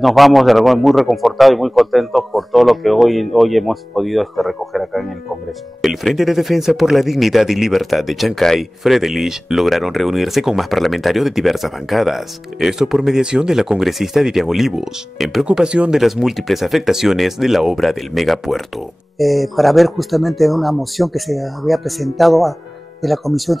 Nos vamos de verdad muy reconfortados y muy contentos por todo lo que hoy, hoy hemos podido este, recoger acá en el Congreso. El Frente de Defensa por la Dignidad y Libertad de Chancay, Fredelich, lograron reunirse con más parlamentarios de diversas bancadas. Esto por mediación de la congresista Vivian Olivos, en preocupación de las múltiples afectaciones de la obra del megapuerto. Eh, para ver justamente una moción que se había presentado a, de la Comisión de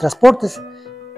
Transportes.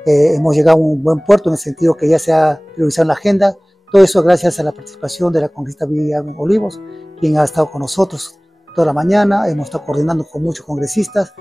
Eh, hemos llegado a un buen puerto en el sentido que ya se ha priorizado la agenda todo eso gracias a la participación de la congresista Vivian Olivos, quien ha estado con nosotros toda la mañana, hemos estado coordinando con muchos congresistas.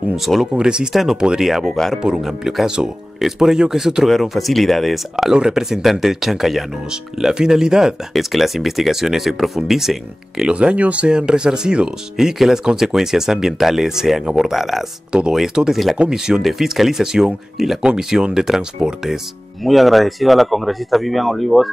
Un solo congresista no podría abogar por un amplio caso. Es por ello que se otorgaron facilidades a los representantes chancayanos. La finalidad es que las investigaciones se profundicen, que los daños sean resarcidos y que las consecuencias ambientales sean abordadas. Todo esto desde la Comisión de Fiscalización y la Comisión de Transportes. Muy agradecido a la congresista Vivian Olivos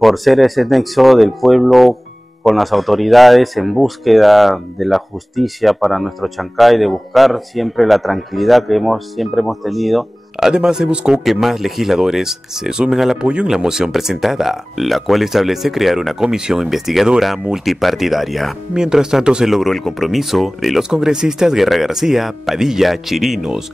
por ser ese nexo del pueblo con las autoridades en búsqueda de la justicia para nuestro Chancay, de buscar siempre la tranquilidad que hemos, siempre hemos tenido. Además se buscó que más legisladores se sumen al apoyo en la moción presentada, la cual establece crear una comisión investigadora multipartidaria. Mientras tanto se logró el compromiso de los congresistas Guerra García, Padilla, Chirinos,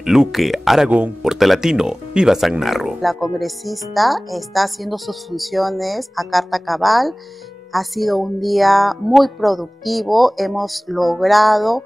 Luque, Aragón, Portalatino y Bazán Narro. La congresista está haciendo sus funciones a carta cabal ha sido un día muy productivo. Hemos logrado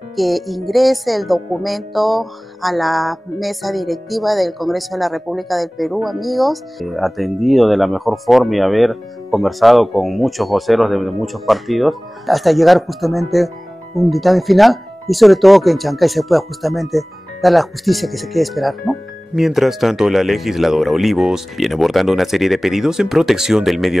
que ingrese el documento a la mesa directiva del Congreso de la República del Perú, amigos. atendido de la mejor forma y haber conversado con muchos voceros de, muchos partidos. Hasta llegar justamente a un dictamen final y sobre todo que en Chancay se pueda justamente dar la justicia que se quiere esperar, ¿no? Mientras tanto, la legisladora Olivos viene abordando una serie de pedidos en protección del medio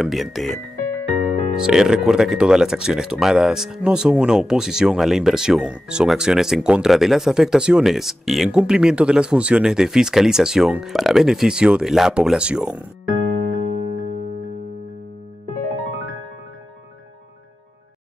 ambiente. Se recuerda que todas las acciones tomadas no son una oposición a la inversión, son acciones en contra de las afectaciones y en cumplimiento de las funciones de fiscalización para beneficio de la población.